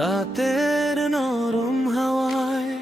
রাতের নরম হাওয়ায়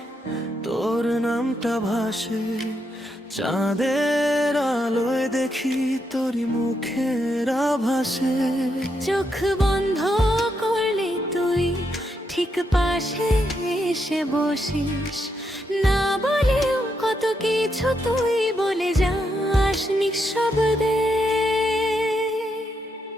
তোর নামটা ভাসে চাঁদের আলোয় দেখি তোর মুখের ভাসে চোখ বন্ধ করলে তুই ঠিক পাশে এসে বসিস। না বলেও কত কিছু তুই বলে যাস নিঃশব্দে।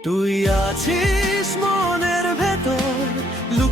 তুই আছিস ভেতর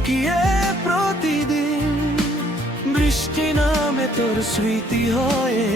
লুকিয়ে প্রতিদিন বৃষ্টি নামে তোর স্মৃতি হয়ে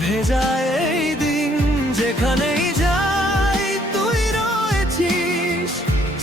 ভেজা এই দিন যেখানেই যাই তুই রয়েছিস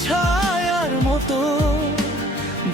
ছায়ার মতো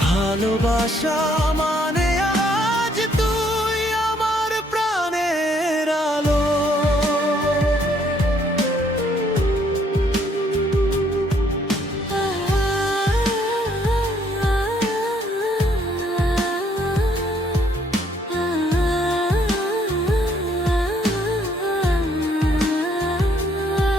ভালোবাসা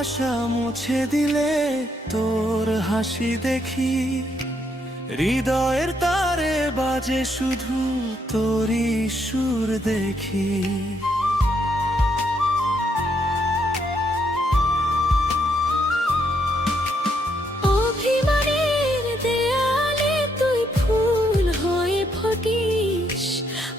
কুয়াশা মুছে দিলে তোর হাসি দেখি। হৃদয়ের তারে বাজে শুধু তোরই সুর দেখি।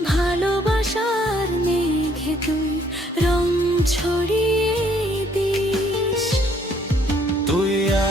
ভালোবাসার মেঘে তুই রং ছড়িয়ে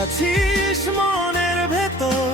আছিস মনের ভেতর,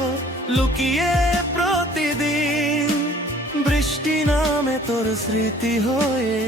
লুকিয়ে প্রতিদিন। বৃষ্টি নামে তোর স্মৃতি হয়ে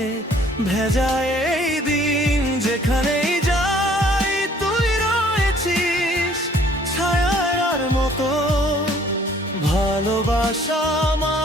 ভেজা এই দিন, যেখানেই যাই তুই ভালোবাসা মানে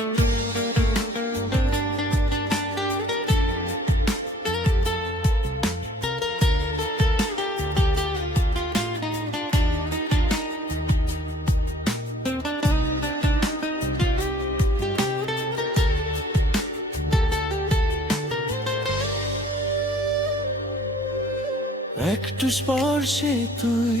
একটু স্পর্শে তুই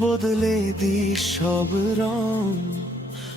বদলে দিস সব রং।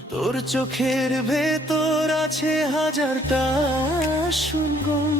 তোর চোখের ভেতর আছে হাজারটা সুনগম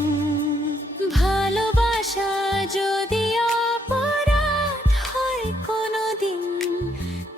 ভালোবাসা যদি অপরাধ হয় কোনোদিন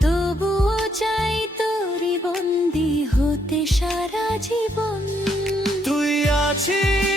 তবুও চাই তোরই বন্দি হতে সারা জীবন। তুই আছিস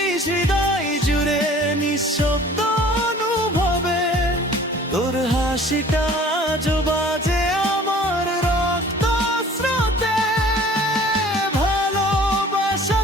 আমার রক্ত স্রোতে ভালোবাসা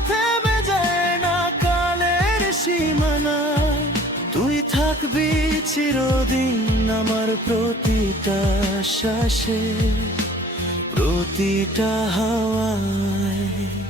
যায় না কালের সীমানা তুই থাকবি চিরদিন আমার প্রতিটা শ্বাসে, প্রতিটা হাওয়ায়।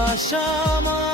ভালোবাসা মানে